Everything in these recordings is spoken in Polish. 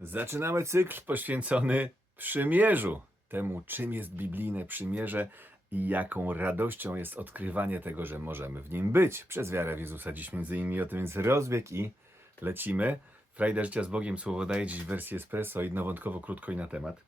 Zaczynamy cykl poświęcony przymierzu, temu czym jest biblijne przymierze i jaką radością jest odkrywanie tego, że możemy w nim być przez wiarę w Jezusa. Dziś między innymi o tym jest rozbieg i lecimy. Frajda życia z Bogiem słowo daje dziś w wersji espresso i nowątkowo krótko i na temat.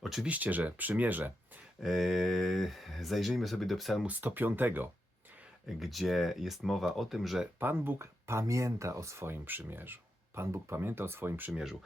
Oczywiście, że przymierze. Yy, zajrzyjmy sobie do psalmu 105, gdzie jest mowa o tym, że Pan Bóg pamięta o swoim przymierzu. Pan Bóg pamięta o swoim przymierzu.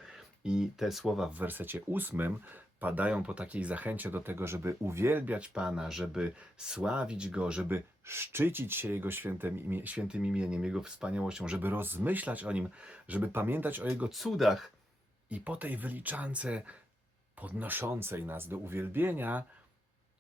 I te słowa w wersecie ósmym padają po takiej zachęcie do tego, żeby uwielbiać Pana, żeby sławić Go, żeby szczycić się Jego świętym, imie, świętym imieniem, Jego wspaniałością, żeby rozmyślać o Nim, żeby pamiętać o Jego cudach. I po tej wyliczance podnoszącej nas do uwielbienia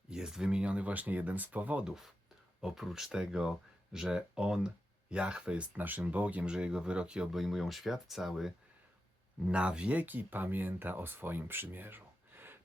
jest wymieniony właśnie jeden z powodów. Oprócz tego, że On, Jahwe, jest naszym Bogiem, że Jego wyroki obejmują świat cały, na wieki pamięta o swoim przymierzu.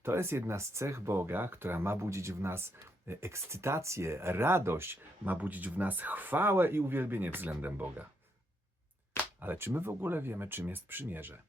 To jest jedna z cech Boga, która ma budzić w nas e, ekscytację, radość, ma budzić w nas chwałę i uwielbienie względem Boga. Ale czy my w ogóle wiemy, czym jest przymierze?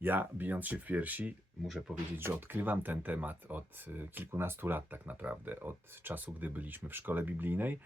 Ja, bijąc się w piersi, muszę powiedzieć, że odkrywam ten temat od e, kilkunastu lat, tak naprawdę, od czasu, gdy byliśmy w szkole biblijnej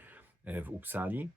e, w Uppsali.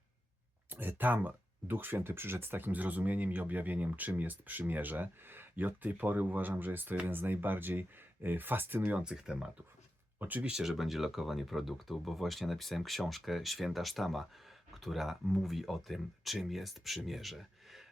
E, Tam Duch Święty przyszedł z takim zrozumieniem i objawieniem, czym jest przymierze. I od tej pory uważam, że jest to jeden z najbardziej e, fascynujących tematów. Oczywiście, że będzie lokowanie produktu, bo właśnie napisałem książkę Święta Sztama, która mówi o tym, czym jest przymierze.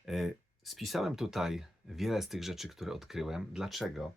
E, Spisałem tutaj wiele z tych rzeczy, które odkryłem. Dlaczego?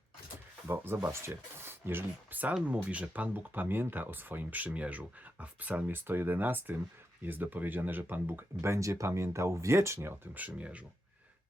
Bo zobaczcie, jeżeli psalm mówi, że Pan Bóg pamięta o swoim przymierzu, a w psalmie 111 jest dopowiedziane, że Pan Bóg będzie pamiętał wiecznie o tym przymierzu,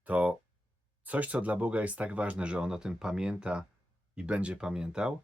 to coś, co dla Boga jest tak ważne, że On o tym pamięta i będzie pamiętał,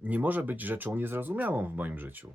nie może być rzeczą niezrozumiałą w moim życiu.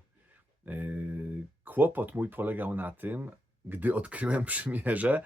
Yy, Kłopot mój polegał na tym, gdy odkryłem przymierze,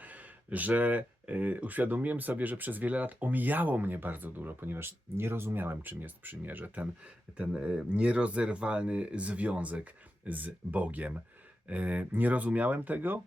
że yy, uświadomiłem sobie, że przez wiele lat omijało mnie bardzo dużo, ponieważ nie rozumiałem, czym jest przymierze, ten, ten yy, nierozerwalny związek z Bogiem. Yy, Nie rozumiałem tego,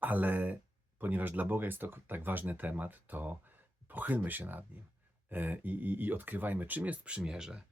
ale ponieważ dla Boga jest to tak ważny temat, to pochylmy się nad nim yy, i, i, i odkrywajmy, czym jest przymierze.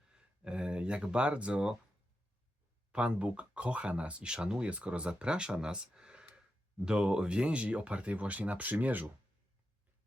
Yy, Jak bardzo Pan Bóg kocha nas i szanuje, skoro zaprasza nas do więzi opartej właśnie na przymierzu.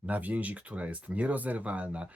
Na więzi, która jest nierozerwalna.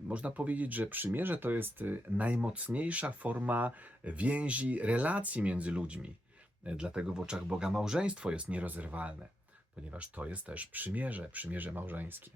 Można powiedzieć, że przymierze to jest najmocniejsza forma więzi, relacji między ludźmi. Dlatego w oczach Boga małżeństwo jest nierozerwalne, ponieważ to jest też przymierze, przymierze małżeńskie.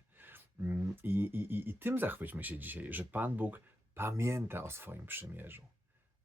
Mm, I, i, i, tym zachwyćmy się dzisiaj, że Pan Bóg pamięta o swoim przymierzu.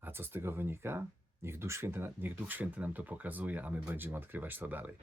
A co z tego wynika? Niech Duch, Święty, niech Duch Święty nam to pokazuje, a my będziemy odkrywać to dalej.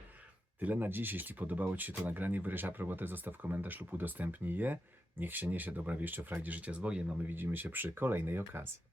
Tyle na dziś. Jeśli podobało Ci się to nagranie, wyraź aprobatę, zostaw komentarz lub udostępnij je. Niech się niesie dobra wieść o frajdzie życia z Bogiem, a my widzimy się przy kolejnej okazji.